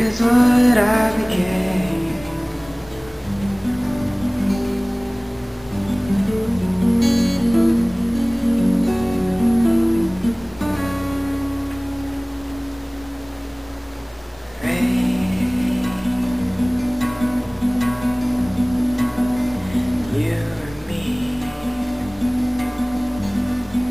is what I became.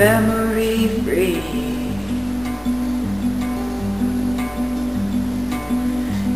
Memory free.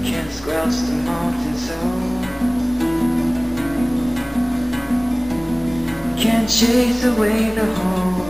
Can't squelch the mountain soul. Can't chase away the whole.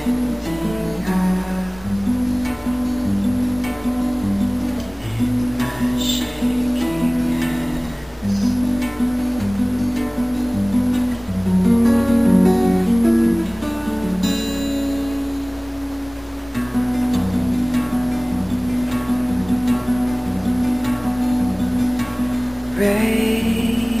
Rain,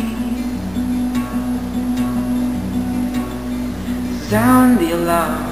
sound the alarm.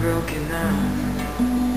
Broken now.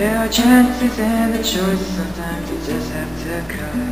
There are chances and the choices sometimes you just have to cut.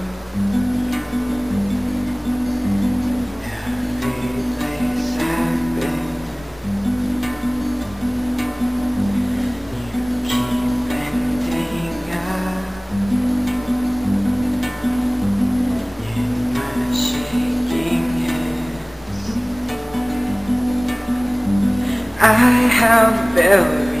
I have buried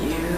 you.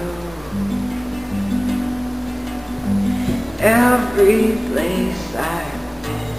Every place I've been,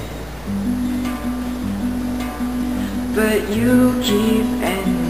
but you keep ending.